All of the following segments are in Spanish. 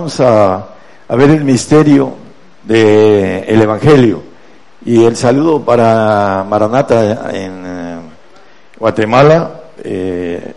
Vamos a, ver el misterio del el Evangelio y el saludo para Maranata en eh, Guatemala. Eh,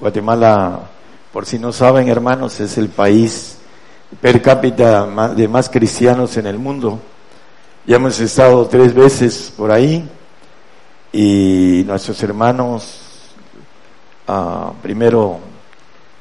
Guatemala, por si no saben hermanos, es el país per cápita de más cristianos en el mundo. Ya hemos estado tres veces por ahí y nuestros hermanos, ah, primero,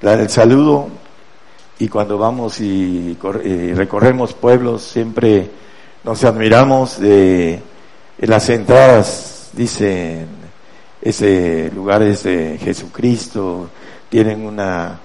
el saludo y cuando vamos y, recorremos pueblos siempre nos admiramos de, las entradas, dicen, ese lugar es de Jesucristo, tienen una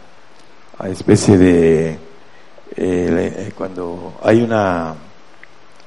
especie de, eh, cuando hay una,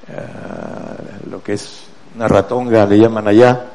eh, lo que es una ratonga, le llaman allá,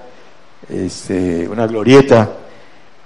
este, una glorieta,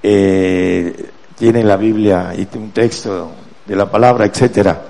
eh, tiene la Biblia y un texto de la palabra, etcétera.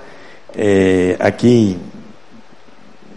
Eh, aquí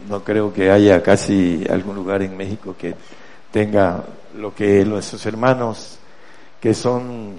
no creo que haya casi algún lugar en México que tenga lo que nuestros hermanos que son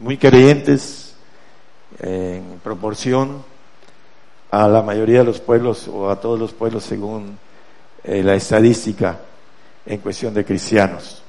muy creyentes en proporción a la mayoría de los pueblos o a todos los pueblos según eh, la estadística en cuestión de cristianos.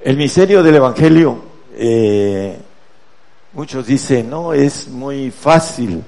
El misterio del Evangelio eh, Muchos dicen, no, es muy fácil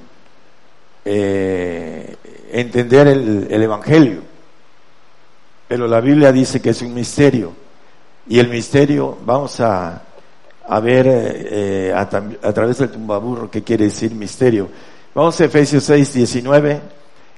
eh, entender el, Evangelio, pero la Biblia dice que es un misterio. Y el misterio, vamos a, a ver eh, a, a, través del tumbaburro qué quiere decir misterio. Vamos a Efesios 6, 19.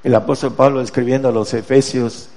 El apóstol Pablo escribiendo a los Efesios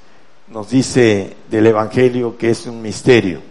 nos dice del Evangelio que es un misterio.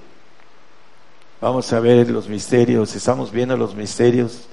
Vamos a ver los misterios, estamos viendo los misterios.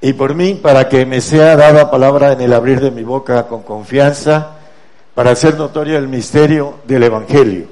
Y por mí, para que me sea dada palabra en el abrir de mi boca con confianza, para hacer notorio el misterio del Evangelio.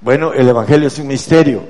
Bueno, el Evangelio es un misterio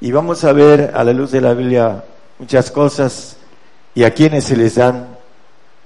y vamos a ver a la luz de la Biblia muchas cosas y a quienes se les dan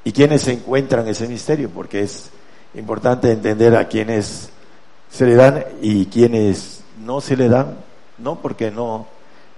y quienes se encuentran ese misterio, porque es importante entender a quienes se le dan y quienes no se le dan no porque no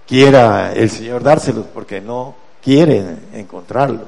quiera el Señor dárselos, porque no quieren encontrarlo.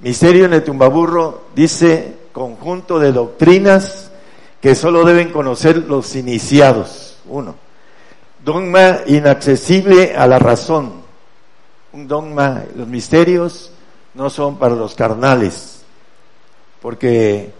Misterio en el tumbaburro dice conjunto de doctrinas que solo deben conocer los iniciados. Uno, dogma inaccesible a la razón. Un dogma, los misterios no son para los carnales, porque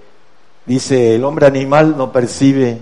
dice el hombre animal no percibe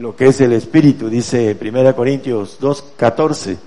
lo que es el espíritu, dice 1 Corintios 2.14.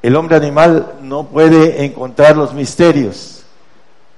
El hombre animal no puede encontrar los misterios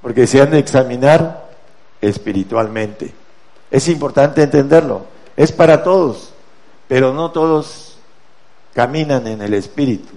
porque se han de examinar espiritualmente. Es importante entenderlo. Es para todos, pero no todos caminan en el espíritu.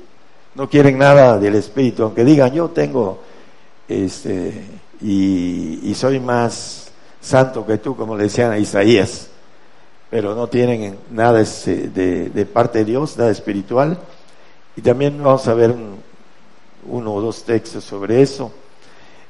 No quieren nada del espíritu, aunque digan yo tengo este y, y soy más santo que tú, como le decían a Isaías pero no tienen nada de, parte de Dios, nada espiritual. Y también vamos a ver uno o dos textos sobre eso.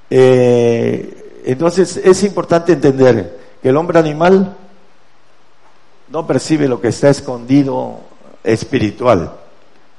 Eh, entonces es importante entender que el hombre animal no percibe lo que está escondido espiritual,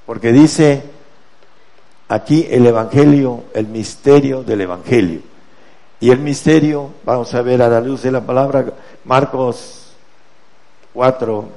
porque dice aquí el Evangelio, el misterio del Evangelio. Y el misterio, vamos a ver a la luz de la palabra, Marcos 4,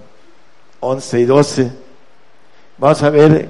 11 y 12, vamos a ver,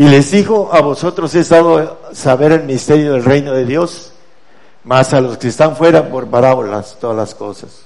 y les dijo, a vosotros he dado saber el misterio del reino de Dios, más a los que están fuera por parábolas todas las cosas.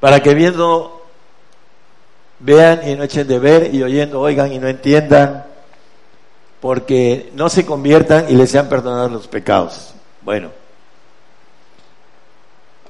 Para que viendo vean y no echen de ver y oyendo oigan y no entiendan, porque no se conviertan y les sean perdonados los pecados. Bueno,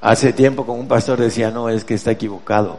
Hace tiempo con un pastor decía, no, es que está equivocado.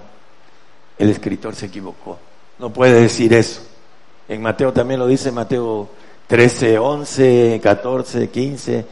El escritor se equivocó. No puede decir eso. En Mateo también lo dice, Mateo 13, 11, 14, 15,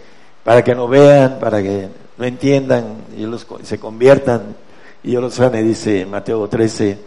para que no vean, para que no entiendan y los, se conviertan. Y yo lo sane, dice Mateo 13,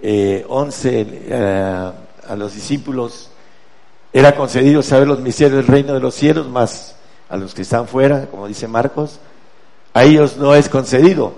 eh, 11, eh, a los discípulos era concedido saber los misterios del reino de los cielos, más a los que están fuera, como dice Marcos, a ellos no es concedido.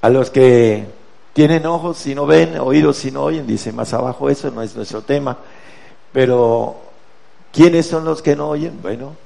A los que tienen ojos si no ven, oídos si no oyen, dice más abajo eso, no es nuestro tema. Pero, ¿quiénes son los que no oyen? Bueno,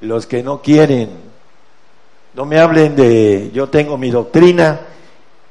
los que no quieren. No me hablen de yo tengo mi doctrina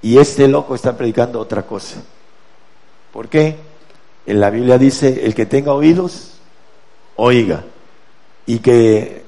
y este loco está predicando otra cosa. ¿Por qué? En la Biblia dice, el que tenga oídos, oiga. Y que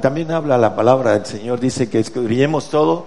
también habla la palabra del Señor, dice que escudriñemos todo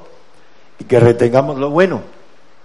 y que retengamos lo bueno.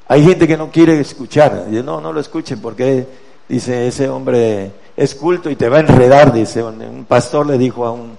Hay gente que no quiere escuchar, dice, no, no lo escuchen porque dice ese hombre es culto y te va a enredar, dice un pastor le dijo a un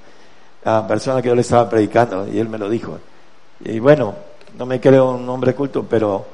a persona que yo le estaba predicando y él me lo dijo. Y bueno, no me creo un hombre culto, pero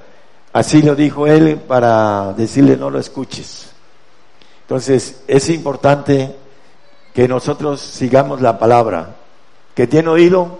así lo dijo él para decirle no lo escuches. Entonces es importante que nosotros sigamos la palabra. Que tiene oído,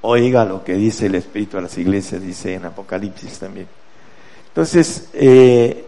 oiga lo que dice el Espíritu a las iglesias, dice en Apocalipsis también. Entonces, eh,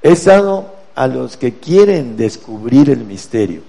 he dado a los que quieren descubrir el misterio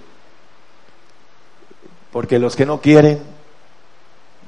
porque los que no quieren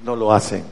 no lo hacen.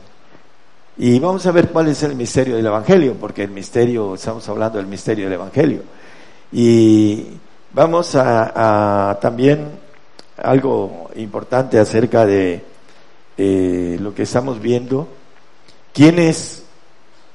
Y vamos a ver cuál es el misterio del Evangelio, porque el misterio, estamos hablando del misterio del Evangelio. Y vamos a, también algo importante acerca de eh, lo que estamos viendo. ¿Quiénes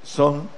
son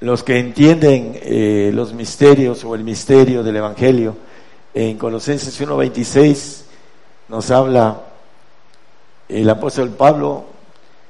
los que entienden eh, los misterios o el misterio del Evangelio? en Colosenses 1.26 nos habla el apóstol Pablo,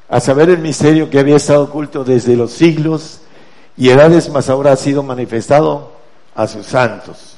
a saber el misterio que había estado oculto desde los siglos y edades, más ahora ha sido manifestado a sus santos.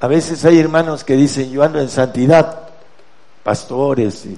A veces hay hermanos que dicen, yo ando en santidad, pastores, y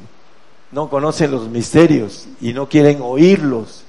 no conocen los misterios y no quieren oírlos,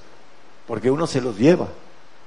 porque uno se los lleva,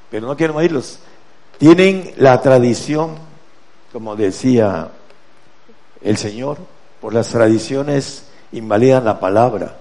pero no quieren oírlos. Tienen la tradición como decía el Señor, por las tradiciones invalidan la palabra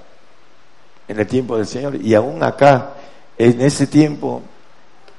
en el tiempo del Señor. Y aún acá, en ese tiempo,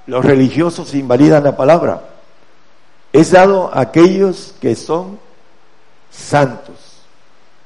los religiosos invalidan la palabra. Es dado a aquellos que son santos.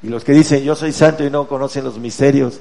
Y los que dicen yo soy santo y no conocen los misterios,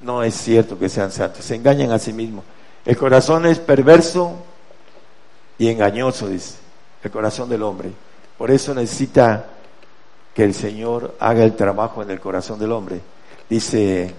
no es cierto que sean santos, se engañan a sí mismos. El corazón es perverso y engañoso, dice el corazón del hombre. Por eso necesita que el Señor haga el trabajo en el corazón del hombre. Dice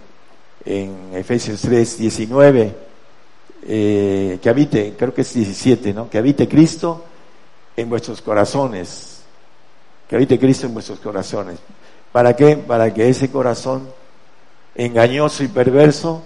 en Efesios 3, 19, eh, que habite, creo que es 17, ¿no? Que habite Cristo en vuestros corazones. Que habite Cristo en vuestros corazones. ¿Para qué? Para que ese corazón engañoso y perverso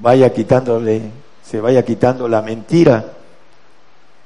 vaya quitándole, se vaya quitando la mentira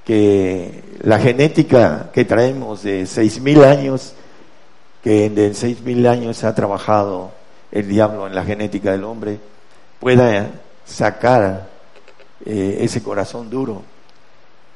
que la genética que traemos de seis mil años, que en seis mil años ha trabajado el diablo en la genética del hombre, pueda sacar eh, ese corazón duro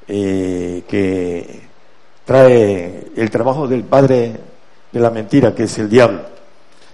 eh, que trae el trabajo del padre de la mentira, que es el diablo.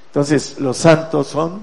Entonces, los santos son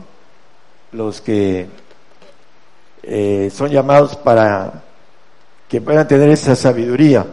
los que eh, son llamados para que puedan tener esa sabiduría.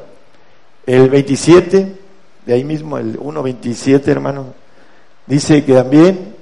El 27, de ahí mismo, el 1.27, hermano, dice que también,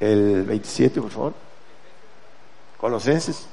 el 27, por favor, Colosenses.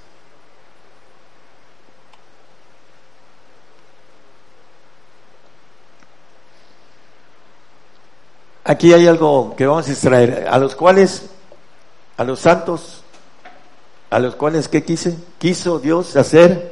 Aquí hay algo que vamos a extraer, a los cuales, a los santos, a los cuales, ¿qué quise? Quiso Dios hacer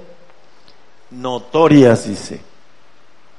notorias, dice,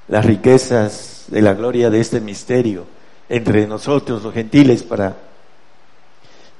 las riquezas de la gloria de este misterio entre nosotros, los gentiles, para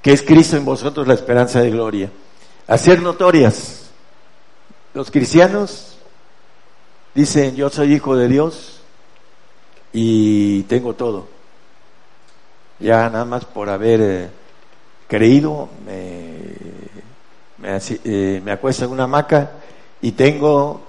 que es Cristo en vosotros la esperanza de gloria. Hacer notorias. Los cristianos dicen, yo soy hijo de Dios y tengo todo. Ya nada más por haber eh, creído, me, me, eh, acuesto en una hamaca y tengo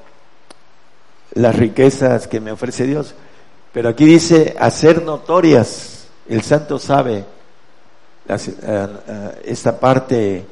las riquezas que me ofrece Dios. Pero aquí dice hacer notorias. El santo sabe eh, esta parte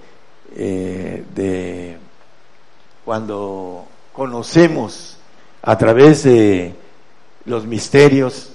de cuando conocemos a través de los misterios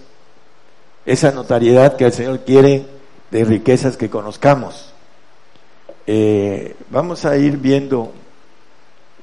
esa notariedad que el Señor quiere de riquezas que conozcamos. vamos a ir viendo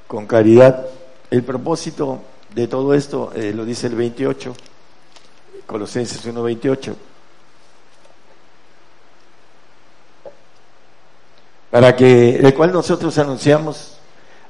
con claridad. El propósito de todo esto eh, lo dice el 28, Colosenses 1.28. Para que, el cual nosotros anunciamos,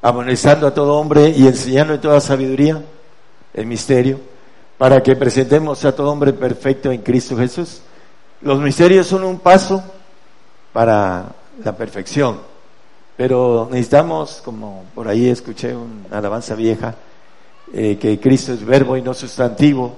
amonestando a todo hombre y enseñando en toda sabiduría el misterio, para que presentemos a todo hombre perfecto en Cristo Jesús. Los misterios son un paso para la perfección, pero necesitamos, como por ahí escuché una alabanza vieja, eh, que Cristo es verbo y no sustantivo.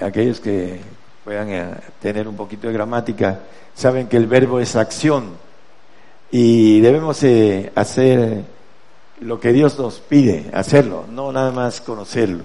Aquellos que puedan eh, tener un poquito de gramática saben que el verbo es acción y debemos eh, hacer lo que Dios nos pide, hacerlo, no nada más conocerlo.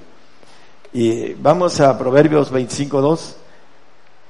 Y vamos a Proverbios 25.2.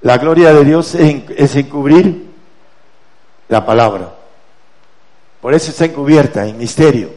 La gloria de Dios es encubrir la palabra. Por eso está encubierta, en misterio.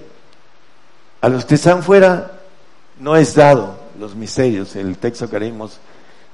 A los que están fuera no es dado los misterios, el texto que leímos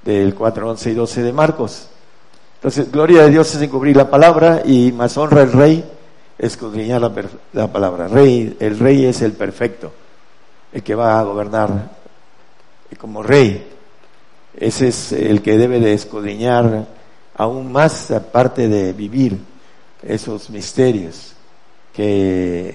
del 4, 11 y 12 de Marcos. Entonces, gloria de Dios es encubrir la palabra y más honra el rey escudriñar la, la palabra. Rey, el rey es el perfecto, el que va a gobernar como rey. Ese es el que debe de escudriñar aún más aparte de vivir esos misterios que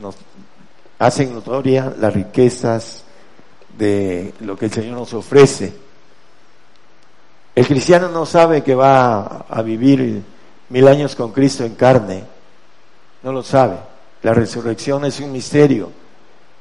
nos hacen notoria las riquezas de lo que el Señor nos ofrece. El cristiano no sabe que va a vivir mil años con Cristo en carne, no lo sabe. La resurrección es un misterio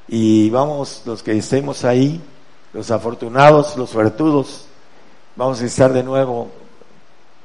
y vamos, los que estemos ahí, los afortunados, los suertudos, vamos a estar de nuevo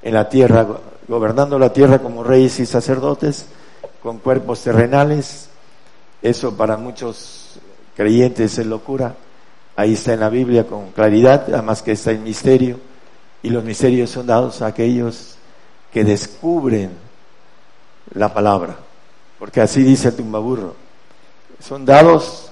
en la tierra, gobernando la tierra como reyes y sacerdotes, con cuerpos terrenales. Eso para muchos creyentes es locura. Ahí está en la Biblia con claridad, además que está en misterio. Y los misterios son dados a aquellos que descubren la palabra. Porque así dice el tumbaburro. Son dados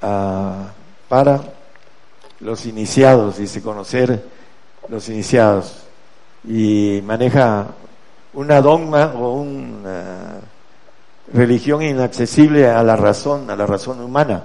ah, para los iniciados, dice, conocer los iniciados. Y maneja una dogma o una religión inaccesible a la razón, a la razón humana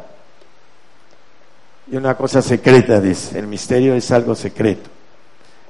y una cosa secreta, dice. El misterio es algo secreto.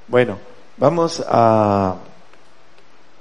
Bueno, vamos a,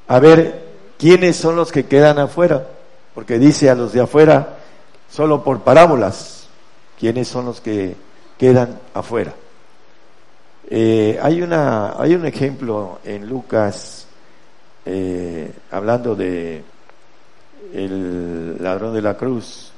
a ver quiénes son los que quedan afuera, porque dice a los de afuera solo por parábolas, quiénes son los que quedan afuera. Eh, hay, una, hay un ejemplo en Lucas eh, hablando de el ladrón de la cruz.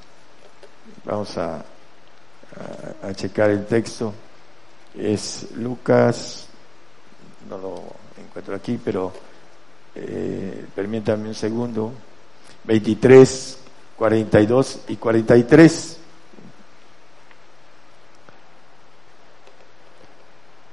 Vamos a, a, checar el texto. Es Lucas, no lo encuentro aquí, pero eh, permítanme un segundo. 23, 42 y 43.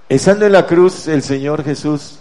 Estando en la cruz el Señor Jesús,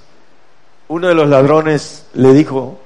uno de los ladrones le dijo,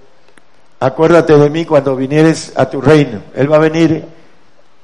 acuérdate de mí cuando vinieres a tu reino. Él va a venir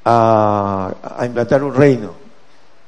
a, implantar un reino.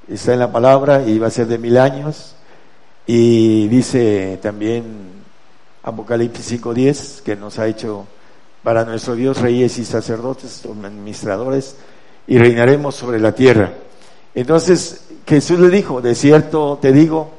Está en la palabra y va a ser de mil años. Y dice también Apocalipsis 5.10 que nos ha hecho para nuestro Dios reyes y sacerdotes, administradores, y reinaremos sobre la tierra. Entonces Jesús le dijo, de cierto te digo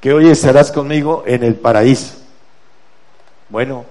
que hoy estarás conmigo en el paraíso. Bueno,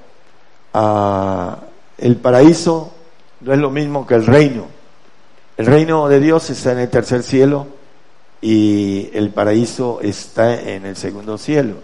ah, el paraíso no es lo mismo que el reino. El reino de Dios está en el tercer cielo y el paraíso está en el segundo cielo.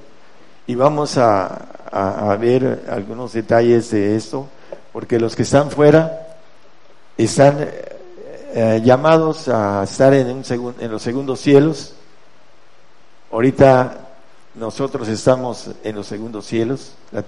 Y vamos a, ver algunos detalles de esto, porque los que están fuera están eh, llamados a estar en, un en los segundos cielos. Ahorita nosotros estamos en los segundos cielos. La,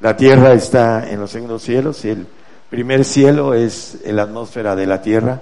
la tierra está en los segundos cielos y el primer cielo es la atmósfera de la tierra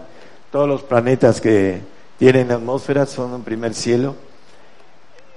todos los planetas que tienen atmósfera son un primer cielo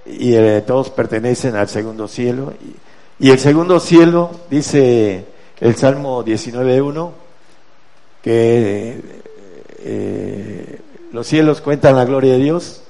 y eh, todos pertenecen al segundo cielo. Y, el segundo cielo, dice el Salmo 19.1, que eh, los cielos cuentan la gloria de Dios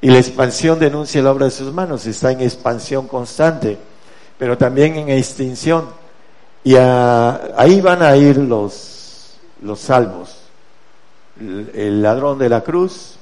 y la expansión denuncia la obra de sus manos. Está en expansión constante, pero también en extinción. Y ahí van a ir los, los salvos el ladrón de la cruz,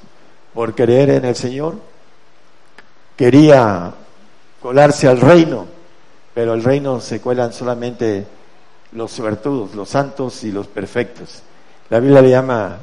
por creer en el Señor, quería colarse al reino, pero el reino se cuelan solamente los suertudos, los santos y los perfectos. La Biblia le llama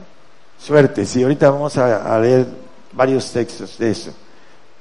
suerte. Y ahorita vamos a, leer varios textos de eso.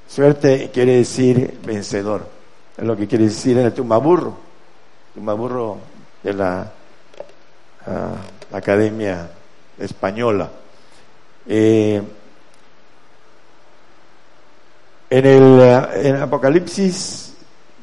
Suerte quiere decir vencedor. Es lo que quiere decir en el tumbaburro. Tumbaburro de la ah, Academia Española. Eh, en el en Apocalipsis,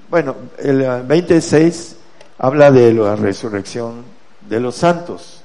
bueno, el 26 habla de la resurrección de los santos,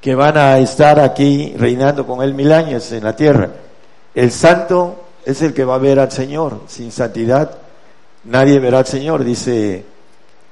que van a estar aquí reinando con él mil años en la tierra. El santo es el que va a ver al Señor. Sin santidad nadie verá al Señor, dice,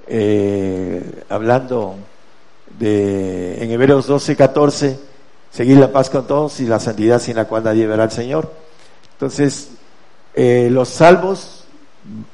eh, hablando de, en Hebreos 12, 14, seguir la paz con todos y la santidad sin la cual nadie verá al Señor. Entonces, eh, los salvos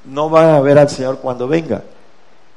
no van a ver al Señor cuando venga.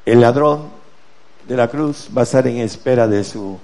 El ladrón de la cruz va a estar en espera de su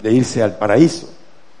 de irse al paraíso.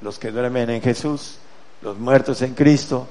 Los que duermen en Jesús, los muertos en Cristo,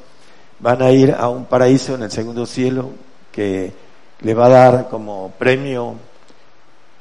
van a ir a un paraíso en el segundo cielo que le va a dar como premio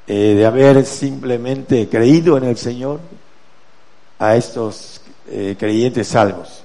eh, de haber simplemente creído en el Señor a estos eh, creyentes salvos.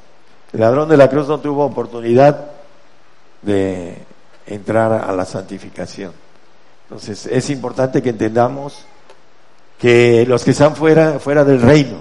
El ladrón de la cruz no tuvo oportunidad de entrar a la santificación. Entonces es importante que entendamos que los que están fuera, fuera del reino,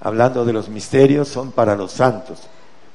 hablando de los misterios, son para los santos,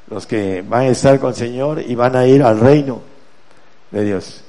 los que van a estar con el Señor y van a ir al reino de Dios.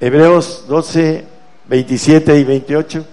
Hebreos 12, 27 y 28.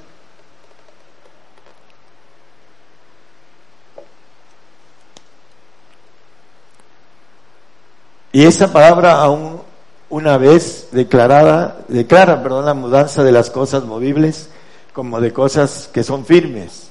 Y esa palabra aún una vez declarada, declara, perdón, la mudanza de las cosas movibles como de cosas que son firmes.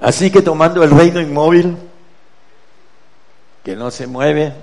Así que tomando el reino inmóvil, que no se mueve,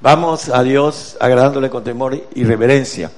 vamos a Dios agradándole con temor y reverencia.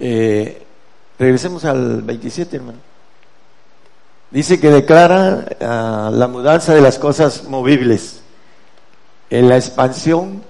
Eh, regresemos al 27, hermano. Dice que declara ah, la mudanza de las cosas movibles, en la expansión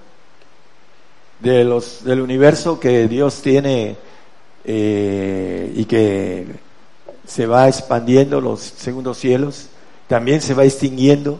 de los, del universo que Dios tiene eh, y que se va expandiendo los segundos cielos, también se va extinguiendo,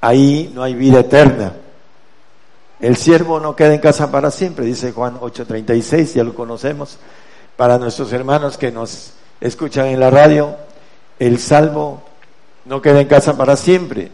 ahí no hay vida eterna. El siervo no queda en casa para siempre, dice Juan 8:36, ya lo conocemos. Para nuestros hermanos que nos escuchan en la radio, el salvo no queda en casa para siempre,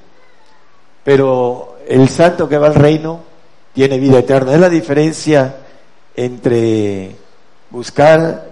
pero el santo que va al reino tiene vida eterna. Es la diferencia entre buscar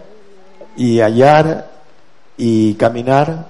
y hallar y caminar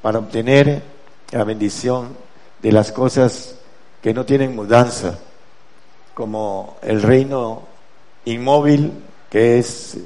para obtener la bendición de las cosas que no tienen mudanza, como el reino inmóvil que es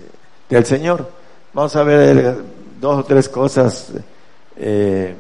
del Señor. Vamos a ver dos o tres cosas eh,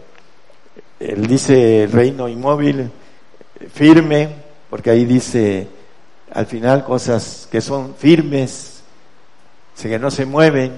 él dice reino inmóvil, firme, porque ahí dice al final cosas que son firmes, que no se mueven.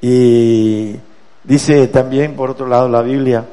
Y dice también, por otro lado, la Biblia,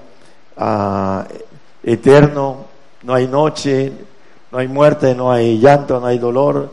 ah, eterno, no hay noche, no hay muerte, no hay llanto, no hay dolor,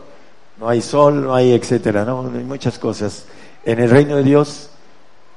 no hay sol, no hay etcétera, no, hay muchas cosas. En el reino de Dios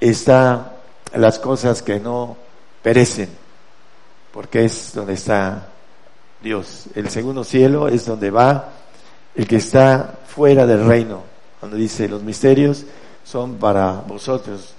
está las cosas que no perecen, porque es donde está Dios. El segundo cielo es donde va el que está fuera del reino, cuando dice los misterios son para vosotros,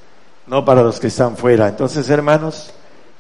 no para los que están fuera. Entonces, hermanos,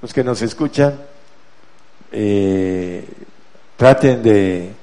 los que nos escuchan, eh, traten de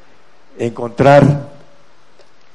encontrar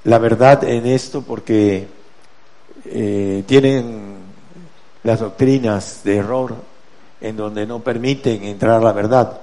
la verdad en esto porque eh, tienen las doctrinas de error en donde no permiten entrar la verdad.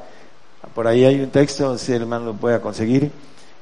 Por ahí hay un texto, si el hermano lo puede conseguir,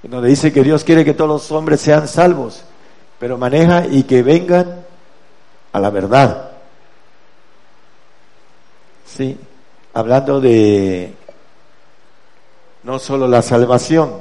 donde dice que Dios quiere que todos los hombres sean salvos, pero maneja y que vengan a la verdad. Sí, hablando de no solo la salvación,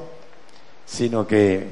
sino que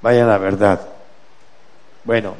vaya la verdad. Bueno,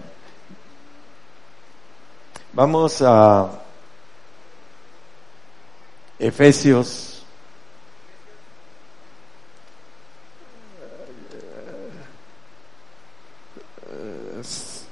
vamos a Efesios.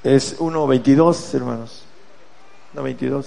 Es 1.22, hermanos. 1.22.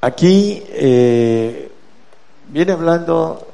Aquí eh, viene hablando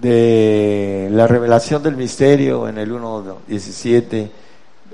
de la revelación del misterio en el 1.17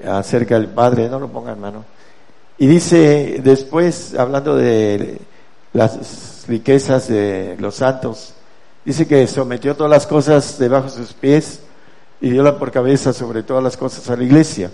acerca del Padre, no lo pongan hermano. Y dice después, hablando de las riquezas de los santos, dice que sometió todas las cosas debajo de sus pies y dio la por cabeza sobre todas las cosas a la iglesia.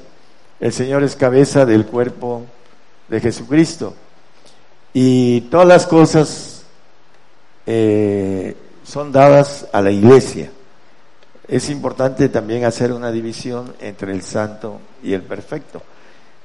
El Señor es cabeza del cuerpo de Jesucristo. Y todas las cosas eh, son dadas a la iglesia. Es importante también hacer una división entre el santo y el perfecto.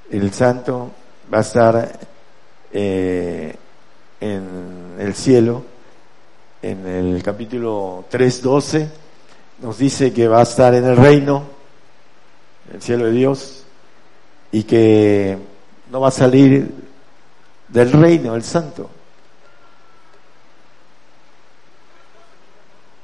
El santo va a estar eh, en el cielo, en el capítulo 3.12, nos dice que va a estar en el reino, en el cielo de Dios, y que no va a salir del reino, el santo.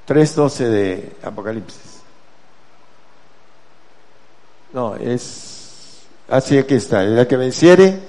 3.12 de Apocalipsis. No, es así que está. El que venciere,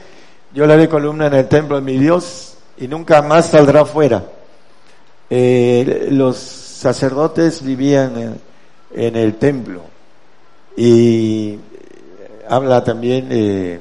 yo le haré columna en el templo de mi Dios y nunca más saldrá fuera. Eh, los sacerdotes vivían en, el templo y habla también de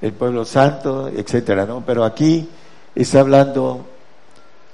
el pueblo santo, etcétera, ¿no? Pero aquí está hablando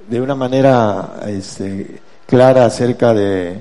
de una manera este, clara acerca de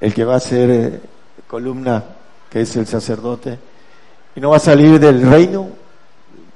el que va a ser eh, columna, que es el sacerdote, y no va a salir del reino,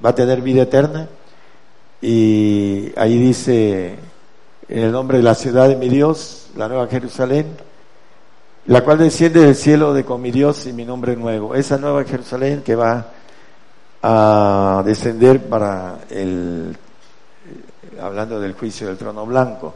va a tener vida eterna, y ahí dice en el nombre de la ciudad de mi Dios, la nueva Jerusalén, la cual desciende del cielo de con mi Dios y mi nombre nuevo. Esa nueva Jerusalén que va a descender para el, hablando del juicio del trono blanco,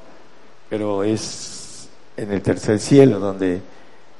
pero es en el tercer cielo donde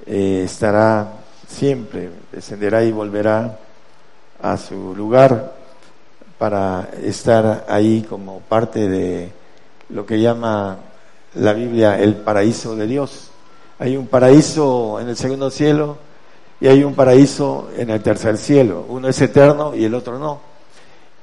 eh, estará siempre, descenderá y volverá a su lugar para estar ahí como parte de lo que llama la Biblia el paraíso de Dios. Hay un paraíso en el segundo cielo, y hay un paraíso en el tercer cielo. Uno es eterno y el otro no.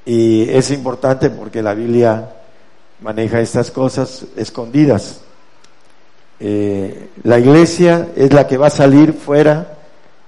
Y es importante porque la Biblia maneja estas cosas escondidas. Eh, la iglesia es la que va a salir fuera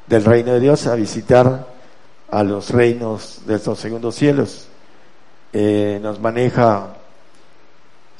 del reino de Dios a visitar a los reinos de estos segundos cielos. Eh, nos maneja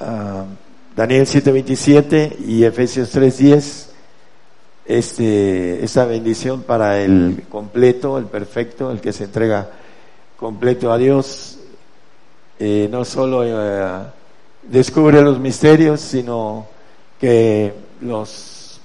uh, Daniel 7:27 y Efesios 3:10 este, esa bendición para el completo, el perfecto, el que se entrega completo a Dios, eh, no solo eh, descubre los misterios, sino que los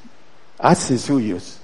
hace suyos.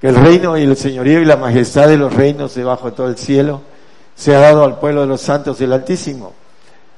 Que el reino y el señorío y la majestad de los reinos debajo de todo el cielo se ha dado al pueblo de los santos del Altísimo.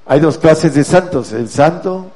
Hay dos clases de santos, el santo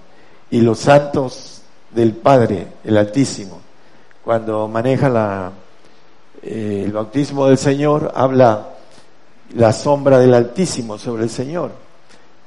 y los santos del Padre, el Altísimo cuando maneja la, eh, el bautismo del Señor, habla la sombra del Altísimo sobre el Señor.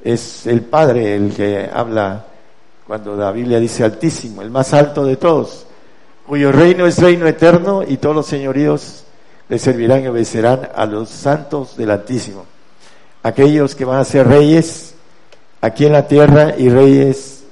Es el Padre el que habla cuando la Biblia dice Altísimo, el más alto de todos, cuyo reino es reino eterno y todos los señoríos le servirán y obedecerán a los santos del Altísimo. Aquellos que van a ser reyes aquí en la tierra y reyes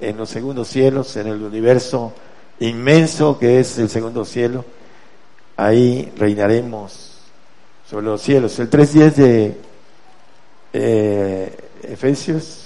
en los segundos cielos, en el universo inmenso que es el segundo cielo, ahí reinaremos sobre los cielos. El 3.10 de eh, Efesios.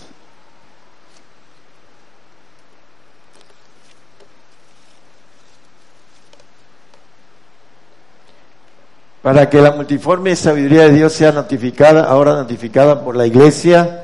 Para que la multiforme sabiduría de Dios sea notificada, ahora notificada por la iglesia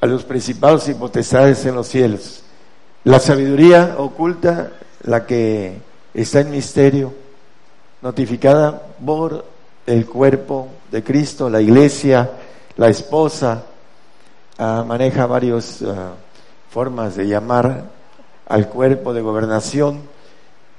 a los principados y potestades en los cielos. La sabiduría oculta la que está en misterio, notificada por el cuerpo de Cristo, la iglesia, la esposa, ah, maneja varias ah, formas de llamar al cuerpo de gobernación,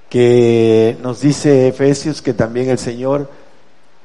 que nos dice Efesios que también el Señor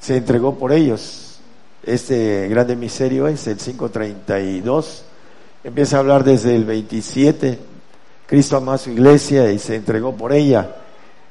se entregó por ellos. Este grande misterio es el 532. Empieza a hablar desde el 27. Cristo amó a su iglesia y se entregó por ella.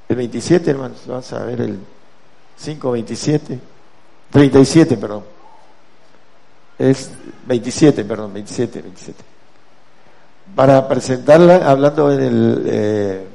El 27, hermanos, vamos a ver el 527. 37, perdón. Es 27, perdón, 27, 27. Para presentarla, hablando en el, eh,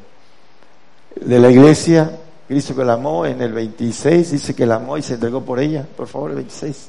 de la iglesia, Cristo que la amó, en el 26 dice que la amó y se entregó por ella. Por favor, el 26.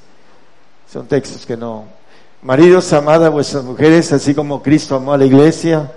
Son textos que no. Maridos, amad a vuestras mujeres, así como Cristo amó a la iglesia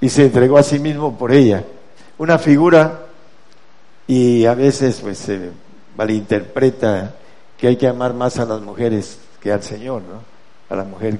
y se entregó a sí mismo por ella. Una figura, y a veces pues se malinterpreta que hay que amar más a las mujeres que al Señor, ¿no? A la mujer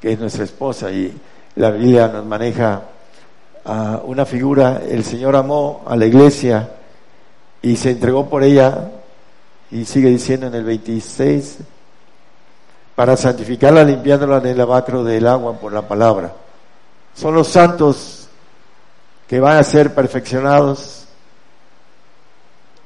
que es nuestra esposa y la Biblia nos maneja a una figura, el Señor amó a la iglesia y se entregó por ella y sigue diciendo en el 26 para santificarla limpiándola en el lavacro del agua por la palabra. Son los santos que van a ser perfeccionados,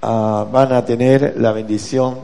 ah, van a tener la bendición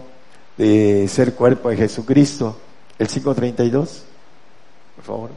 de ser cuerpo de Jesucristo. El 532, por favor.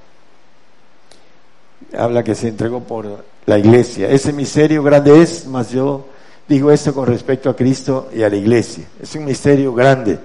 Habla que se entregó por la iglesia. Ese misterio grande es, más yo digo esto con respecto a Cristo y a la iglesia. Es un misterio grande.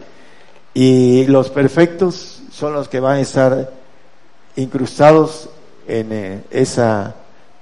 Y los perfectos son los que van a estar incrustados en eh, esa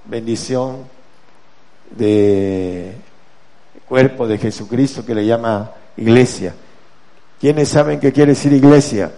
bendición de cuerpo de Jesucristo que le llama iglesia. ¿Quiénes saben qué quiere decir iglesia?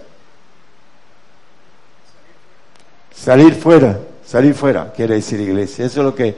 Salir fuera, salir fuera quiere decir iglesia. Eso es lo que,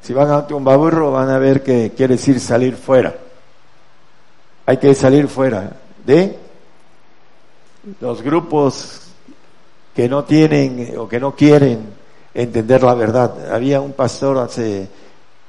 si van a un baburro, van a ver que quiere decir salir fuera. Hay que salir fuera de los grupos que no tienen o que no quieren entender la verdad. Había un pastor hace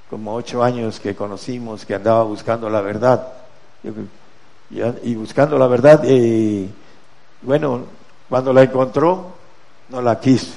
como ocho años que conocimos que andaba buscando la verdad y, buscando la verdad, y bueno, cuando la encontró, no la quiso.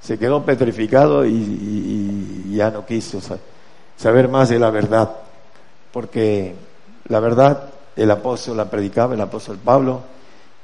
Se quedó petrificado y, ya no quiso saber más de la verdad, porque la verdad el apóstol la predicaba, el apóstol Pablo,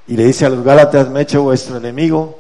y le dice a los Gálatas, me he hecho vuestro enemigo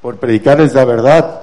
por predicarles la verdad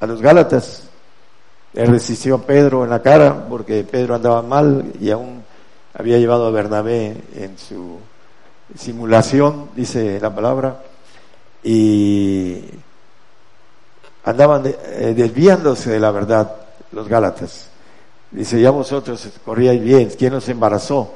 a los Gálatas. Él resistió a Pedro en la cara porque Pedro andaba mal y aún había llevado a Bernabé en su simulación, dice la palabra, y andaban eh, desviándose de la verdad los Gálatas. Dice, ya vosotros corríais bien, ¿quién os embarazó?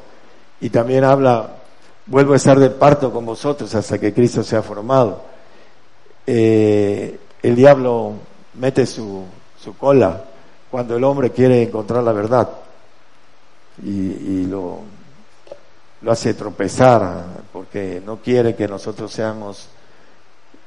Y también habla, vuelvo a estar de parto con vosotros hasta que Cristo sea formado. Eh, el diablo mete su, su cola cuando el hombre quiere encontrar la verdad y, lo, lo hace tropezar porque no quiere que nosotros seamos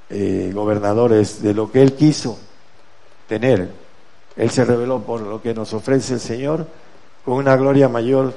eh, gobernadores de lo que Él quiso tener. Él se reveló por lo que nos ofrece el Señor con una gloria mayor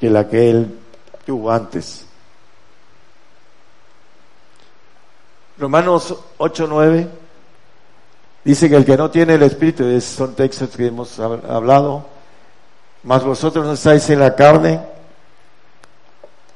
que la que Él tuvo antes. Romanos 8:9 dice que el que no tiene el Espíritu, son textos que hemos hablado, mas vosotros no estáis en la carne,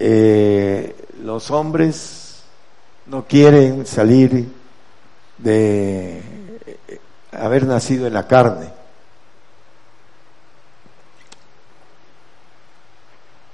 eh, los hombres no quieren salir de haber nacido en la carne.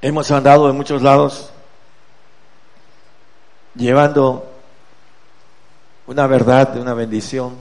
Hemos andado en muchos lados llevando una verdad, una bendición,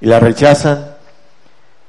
y la rechazan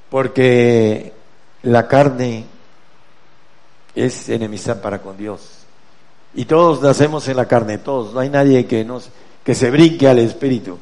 porque la carne es enemistad para con Dios. Y todos nacemos en la carne, todos. No hay nadie que, nos, que se brinque al espíritu.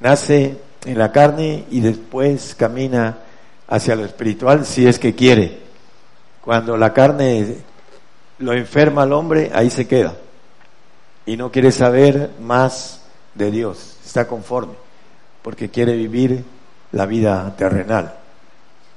Nace en la carne y después camina hacia lo espiritual si es que quiere. Cuando la carne lo enferma al hombre, ahí se queda. Y no quiere saber más de Dios. Está conforme. Porque quiere vivir la vida terrenal.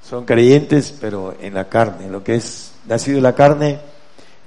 Son creyentes, pero en la carne, lo que es nacido en la carne,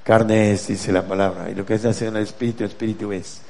carne es, dice la palabra, y lo que es nacido en el espíritu, espíritu es.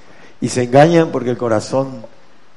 Y se engañan porque el corazón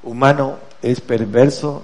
humano es perverso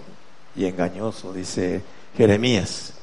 y engañoso, dice Jeremías.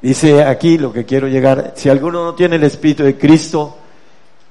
Dice aquí lo que quiero llegar, si alguno no tiene el Espíritu de Cristo,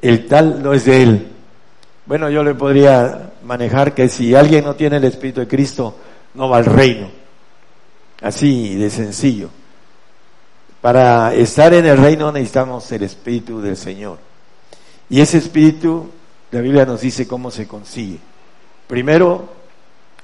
el tal no es de él. Bueno, yo le podría manejar que si alguien no tiene el Espíritu de Cristo, no va al reino. Así de sencillo. Para estar en el reino necesitamos el Espíritu del Señor. Y ese Espíritu, la Biblia nos dice cómo se consigue. Primero,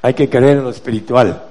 hay que creer en lo espiritual.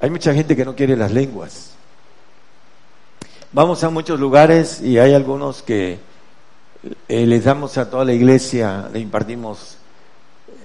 Hay mucha gente que no quiere las lenguas. Vamos a muchos lugares y hay algunos que eh, les damos a toda la iglesia, le impartimos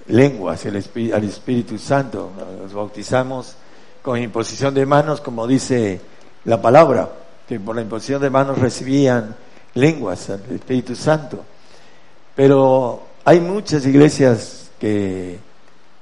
lenguas al Espíritu Santo, los bautizamos con imposición de manos, como dice la palabra, que por la imposición de manos recibían lenguas al Espíritu Santo. Pero hay muchas iglesias que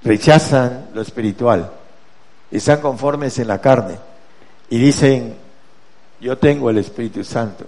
rechazan lo espiritual, están conformes en la carne y dicen, yo tengo el Espíritu Santo,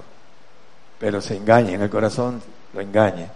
pero se engañan, el corazón lo engaña.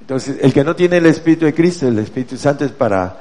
Entonces, el que no tiene el Espíritu de Cristo, el Espíritu Santo es para,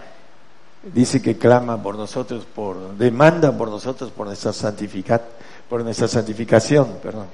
dice que clama por nosotros, por, demanda por nosotros, por nuestra santificat, por nuestra santificación, perdón.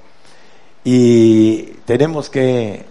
Y tenemos que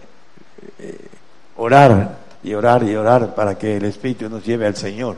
eh, orar y orar y orar para que el Espíritu nos lleve al Señor,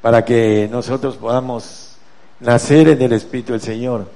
para que nosotros podamos nacer en el Espíritu del Señor.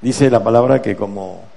Dice la palabra que como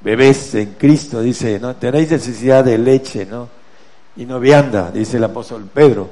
bebés en Cristo, dice, no tenéis necesidad de leche, ¿no? Y no vianda, dice el apóstol Pedro.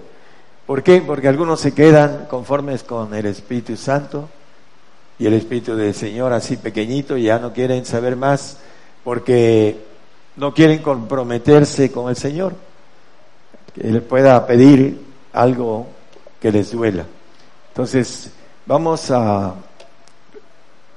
¿Por qué? Porque algunos se quedan conformes con el Espíritu Santo y el Espíritu del Señor así pequeñito ya no quieren saber más porque no quieren comprometerse con el Señor, que le pueda pedir algo que les duela. Entonces, vamos a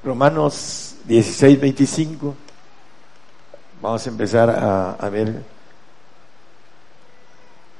Romanos 16, 25. Vamos a empezar a, ver.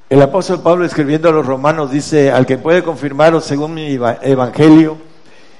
El apóstol Pablo escribiendo a los romanos dice, al que puede confirmaros según mi evangelio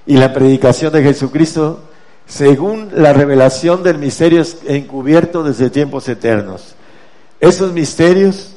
y la predicación de Jesucristo, según la revelación del misterio encubierto desde tiempos eternos. Esos misterios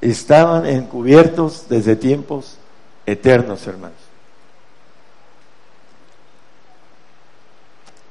estaban encubiertos desde tiempos eternos, hermanos.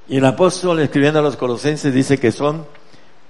Y el apóstol escribiendo a los colosenses dice que son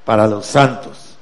para los santos.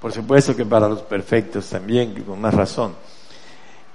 Por supuesto que para los perfectos también, con más razón.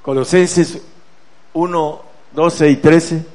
Colosenses 1, 12 y 13.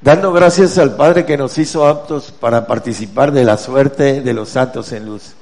Dando gracias al Padre que nos hizo aptos para participar de la suerte de los santos en luz.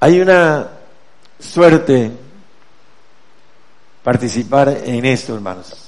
Hay una suerte participar en esto, hermanos.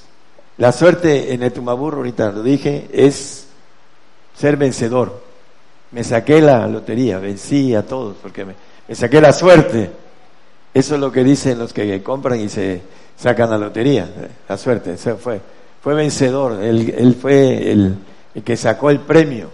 La suerte en el Tumabur, ahorita lo dije, es ser vencedor. Me saqué la lotería, vencí a todos, porque me, saqué la suerte. Eso es lo que dicen los que compran y se sacan la lotería, la suerte. fue, fue vencedor, él, fue el, que sacó el premio.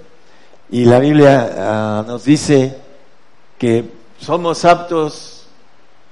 Y la Biblia ah, nos dice que somos aptos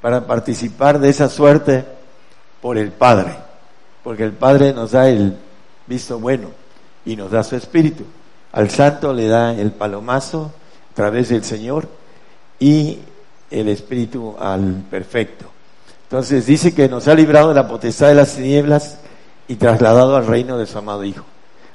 para participar de esa suerte por el Padre porque el Padre nos da el visto bueno y nos da su espíritu. Al santo le da el palomazo a través del Señor y el espíritu al perfecto. Entonces dice que nos ha librado de la potestad de las tinieblas y trasladado al reino de su amado Hijo.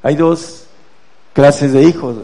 Hay dos clases de hijos,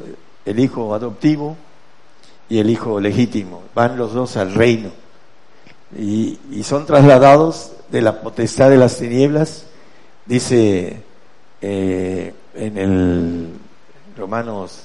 el hijo adoptivo y el hijo legítimo. Van los dos al reino y, y son trasladados de la potestad de las tinieblas Dice eh, en el Romanos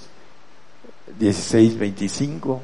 16, 25,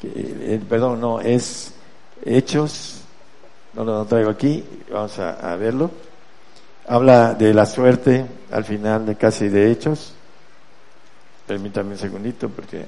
que, eh, perdón, no, es Hechos, no lo traigo aquí, vamos a, verlo. Habla de la suerte al final de casi de Hechos. Permítame un segundito porque...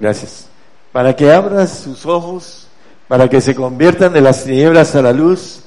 Gracias. Para que abras sus ojos, para que se conviertan de las tinieblas a la luz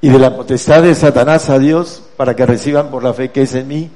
y de la potestad de Satanás a Dios para que reciban por la fe que es en mí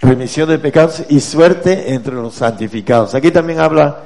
remisión de pecados y suerte entre los santificados. Aquí también habla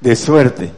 de suerte.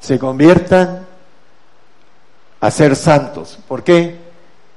Se conviertan a ser santos. ¿Por qué?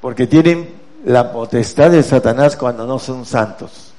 Porque tienen la potestad de Satanás cuando no son santos.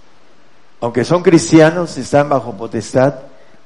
Aunque son cristianos, están bajo potestad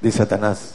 de Satanás.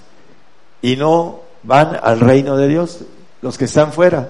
Y no van al reino de Dios los que están fuera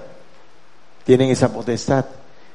tienen esa potestad.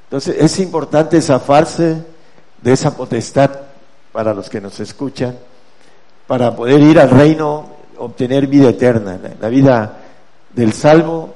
Entonces es importante zafarse de esa potestad para los que nos escuchan, para poder ir al reino, obtener vida eterna. La vida del salvo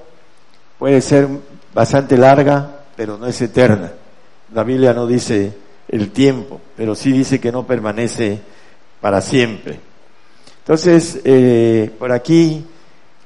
puede ser bastante larga, pero no es eterna. La Biblia no dice el tiempo, pero sí dice que no permanece para siempre. Entonces, eh, por aquí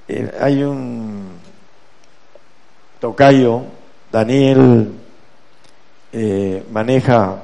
eh, hay un tocayo, Daniel eh, maneja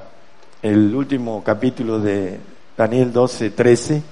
el último capítulo de Daniel 12, 13.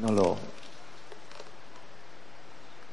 No lo.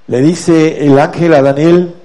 Le dice el ángel a Daniel,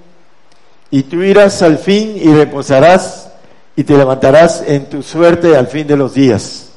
y tú irás al fin y reposarás y te levantarás en tu suerte al fin de los días,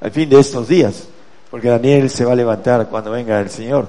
al fin de estos días, porque Daniel se va a levantar cuando venga el Señor,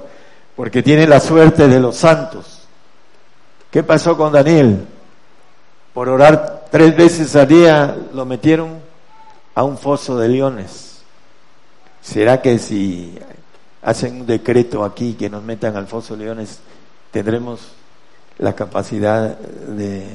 porque tiene la suerte de los santos. ¿Qué pasó con Daniel? Por orar tres veces al día lo metieron a un foso de leones. ¿Será que si hacen un decreto aquí que nos metan al foso de leones, tendremos la capacidad de,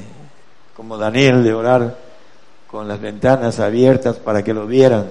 como Daniel, de orar con las ventanas abiertas para que lo vieran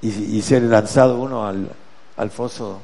y, ser lanzado uno al, al foso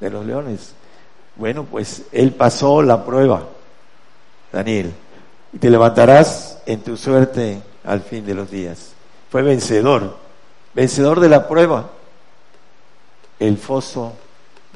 de los leones. Bueno, pues él pasó la prueba, Daniel, y te levantarás en tu suerte al fin de los días. Fue vencedor, vencedor de la prueba, el foso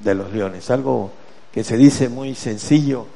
de los leones, algo que se dice muy sencillo,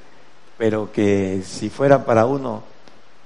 pero que si fuera para uno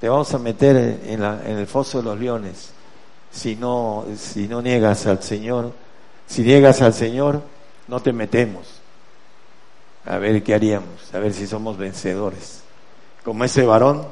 te vamos a meter en, en el foso de los leones si no, si no niegas al Señor. Si niegas al Señor, no te metemos. A ver qué haríamos, a ver si somos vencedores. Como ese varón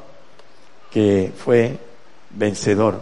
que fue vencedor.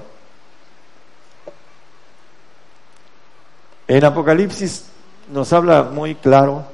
En Apocalipsis nos habla muy claro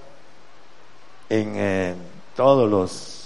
en eh, todos los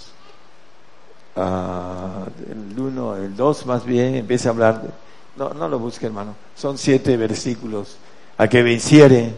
Ah, el 1, el 2 más bien, empieza a hablar, no, no lo busque hermano, son siete versículos, a que venciere,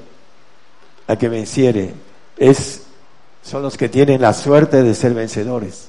a que venciere, es, son los que tienen la suerte de ser vencedores.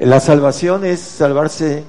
La salvación es salvarse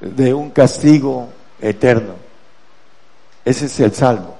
de un castigo eterno. Ese es el salvo.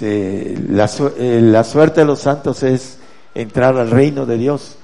la, eh, la suerte de los santos es entrar al reino de Dios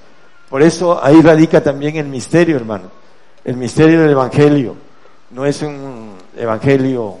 por eso ahí radica también el misterio, hermano. El misterio del Evangelio. No es un Evangelio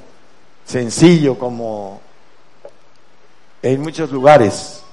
sencillo como en muchos lugares.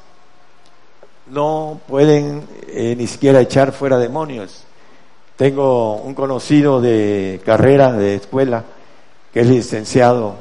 No pueden eh, ni siquiera echar fuera demonios. Tengo un conocido de carrera, de escuela, que es licenciado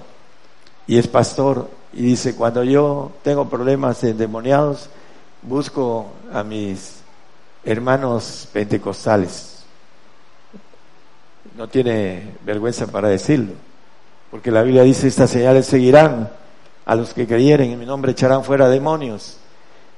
y es pastor, y dice, cuando yo tengo problemas endemoniados, busco a mis hermanos pentecostales. No tiene vergüenza para decirlo, porque la Biblia dice, estas señales seguirán a los que creyeren, en mi nombre echarán fuera demonios.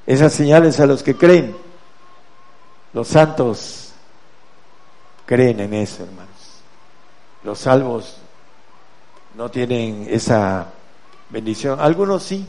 Esas señales a los que creen. Los santos creen en eso, hermanos. Los salvos no tienen esa bendición. Algunos sí,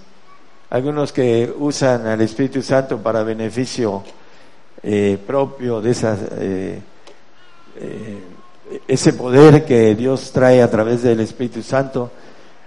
algunos que usan al Espíritu Santo para beneficio eh, propio de esas, eh, eh, ese poder que Dios trae a través del Espíritu Santo.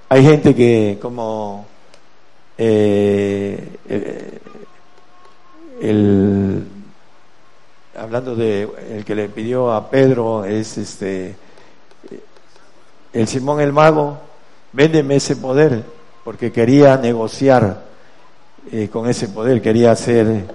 Hay gente que como el, hablando de el que le pidió a Pedro es este el Simón el mago, véndeme ese poder, porque quería negociar con ese poder, quería hacer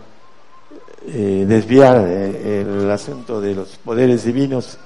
eh, desviar eh, el asunto de los poderes divinos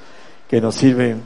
que nos sirven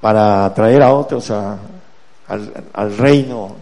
para atraer a otros al, reino,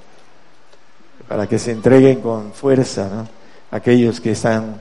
para que se entreguen con fuerza, aquellos que están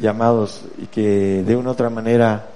llamados y que de una u otra manera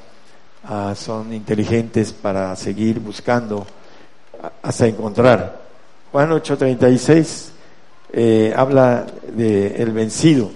ah, son inteligentes para seguir buscando hasta encontrar. Juan 8:36 eh, habla de el vencido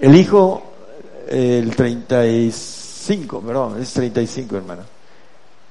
El hijo, el 35, perdón, es 35, hermano.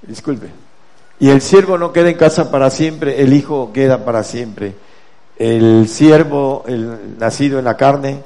Disculpe. Y el siervo no queda en casa para siempre, el hijo queda para siempre. el siervo, el nacido en la carne,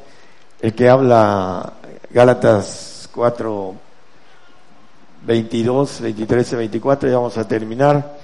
el que habla Gálatas 4, 22, 23 y 24, ya vamos a terminar,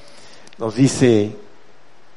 nos dice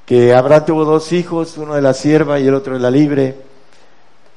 que Abraham tuvo dos hijos, uno de la sierva y el otro de la libre,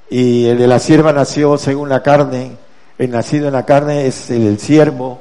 y el de la sierva nació según la carne, el nacido en la carne es el siervo,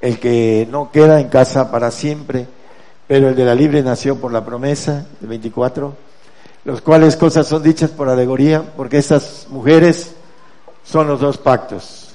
el que no queda en casa para siempre, pero el de la libre nació por la promesa, el 24, los cuales cosas son dichas por alegoría, porque estas mujeres son los dos pactos.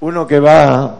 Uno que va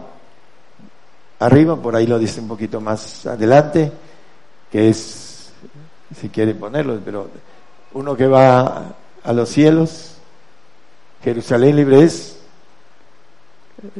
arriba, por ahí lo dice un poquito más adelante, que es, si quiere ponerlo, pero uno que va a los cielos, Jerusalén libre es,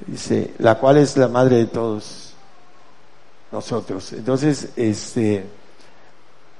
dice, la cual es la madre de todos nosotros. Entonces, este,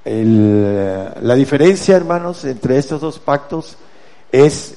la diferencia, hermanos, entre estos dos pactos es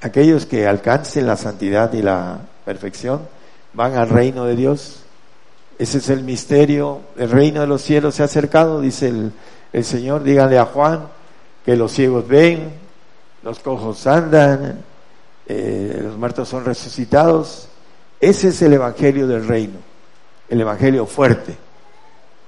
aquellos que alcancen la santidad y la perfección van al reino de Dios. Ese es el misterio. El reino de los cielos se ha acercado, dice el, el Señor. Díganle a Juan que los ciegos ven, los cojos andan, eh, los muertos son resucitados. Ese es el evangelio del reino, el evangelio fuerte,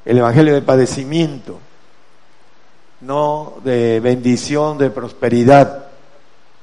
el evangelio de padecimiento, no de bendición, de prosperidad,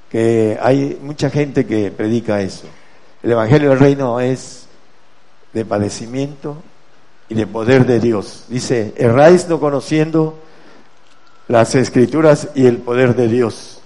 que hay mucha gente que predica eso. El evangelio del reino es de padecimiento y de poder de Dios. Dice, erráis no conociendo las escrituras y el poder de Dios.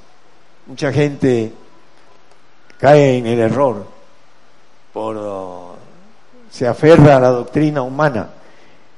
Mucha gente cae en el error, por, se aferra a la doctrina humana.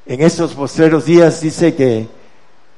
En estos postreros días dice que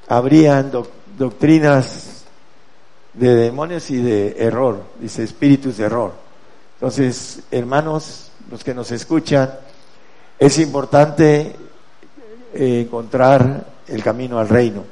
habrían doctrinas de demonios y de error, dice espíritus de error. Entonces, hermanos, los que nos escuchan, es importante eh, encontrar el camino al reino,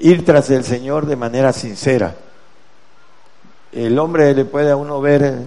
ir tras el Señor de manera sincera el hombre le puede a uno ver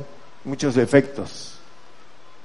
muchos defectos,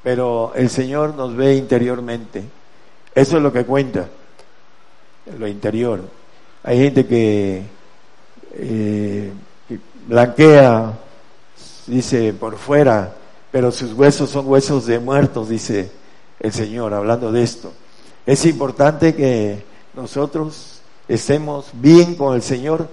pero el Señor nos ve interiormente. Eso es lo que cuenta, lo interior. Hay gente que, eh, blanquea, dice, por fuera, pero sus huesos son huesos de muertos, dice el Señor, hablando de esto. Es importante que nosotros estemos bien con el Señor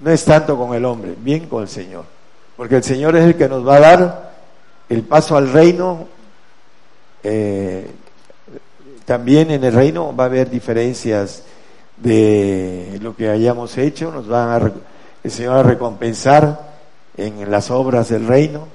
no es tanto con el hombre, bien con el Señor. Porque el Señor es el que nos va a dar el paso al reino. Eh, también en el reino va a haber diferencias de lo que hayamos hecho, nos va a, el Señor a recompensar en las obras del reino.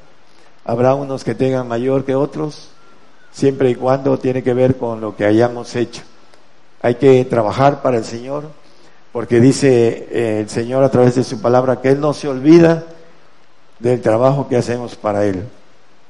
Habrá unos que tengan mayor que otros, siempre y cuando tiene que ver con lo que hayamos hecho. Hay que trabajar para el Señor porque dice eh, el Señor a través de su palabra que Él no se olvida del trabajo que hacemos para Él.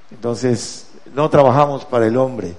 Entonces, no trabajamos para el hombre,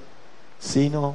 sino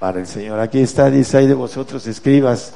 para el Señor. Aquí está, dice, hay de vosotros escribas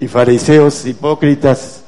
y fariseos hipócritas,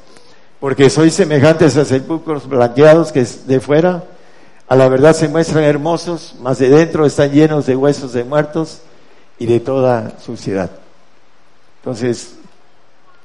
porque sois semejantes a sepulcros blanqueados que de fuera a la verdad se muestran hermosos, mas de dentro están llenos de huesos de muertos y de toda suciedad. Entonces,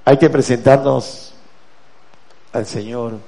hay que presentarnos al Señor.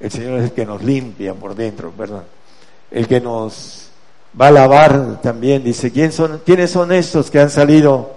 El Señor es el que nos limpia por dentro, perdón. El que nos va a lavar también. Dice, ¿quién son, ¿quiénes son estos que han salido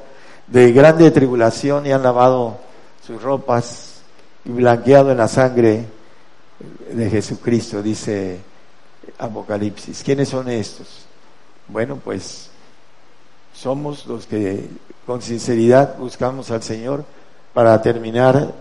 de grande tribulación y han lavado sus ropas y blanqueado en la sangre de Jesucristo? Dice Apocalipsis. ¿Quiénes son estos? Bueno, pues somos los que con sinceridad buscamos al Señor para terminar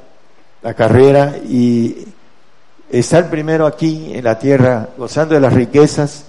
la carrera y estar primero aquí en la tierra gozando de las riquezas,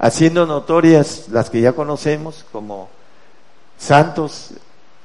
haciendo notorias las que ya conocemos como santos,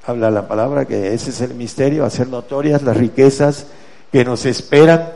habla la palabra que ese es el misterio, hacer notorias las riquezas que nos esperan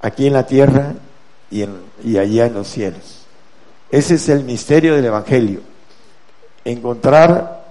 aquí en la tierra y, en, y allá en los cielos. Ese es el misterio del Evangelio, encontrar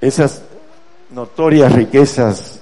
esas notorias riquezas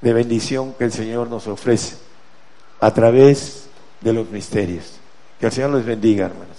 de bendición que el Señor nos ofrece a través de los misterios. Que el Señor les bendiga, hermanos.